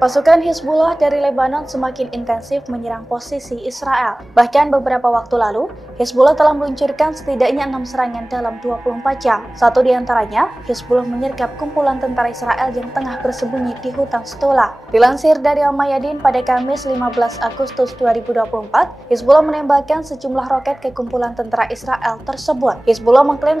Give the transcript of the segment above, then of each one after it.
Pasukan Hizbullah dari Lebanon semakin intensif menyerang posisi Israel. Bahkan beberapa waktu lalu, Hizbullah telah meluncurkan setidaknya enam serangan dalam 24 jam. Satu di antaranya, Hizbullah menyergap kumpulan tentara Israel yang tengah bersembunyi di hutan Stola. Dilansir dari Al-Mayadin pada Kamis 15 Agustus 2024, Hizbullah menembakkan sejumlah roket ke kumpulan tentara Israel tersebut. Hizbullah mengklaim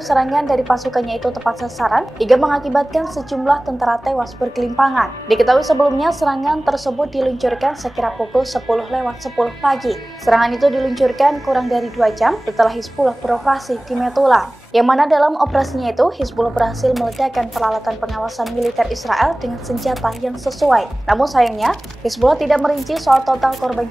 serangan dari pasukannya itu tepat sasaran hingga mengakibatkan sejumlah tentara tewas berkelimpangan. Diketahui sebelumnya serangan tersebut diluncurkan sekira pukul 10 lewat 10 pagi. Serangan itu diluncurkan kurang dari dua jam setelah Hizbullah beroperasi di Metula yang mana dalam operasinya itu Hizbullah berhasil meledakkan peralatan pengawasan militer Israel dengan senjata yang sesuai. Namun sayangnya, Hizbullah tidak merinci soal total korban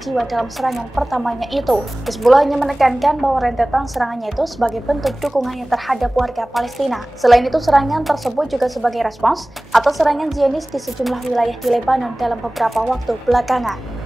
jiwa dalam serangan pertamanya itu. Hizbullah hanya menekankan bahwa rentetan serangannya itu sebagai bentuk dukungannya terhadap warga Palestina. Selain itu, serangan tersebut juga sebagai respons atas serangan Zionis di sejumlah wilayah di Lebanon dalam beberapa waktu belakangan.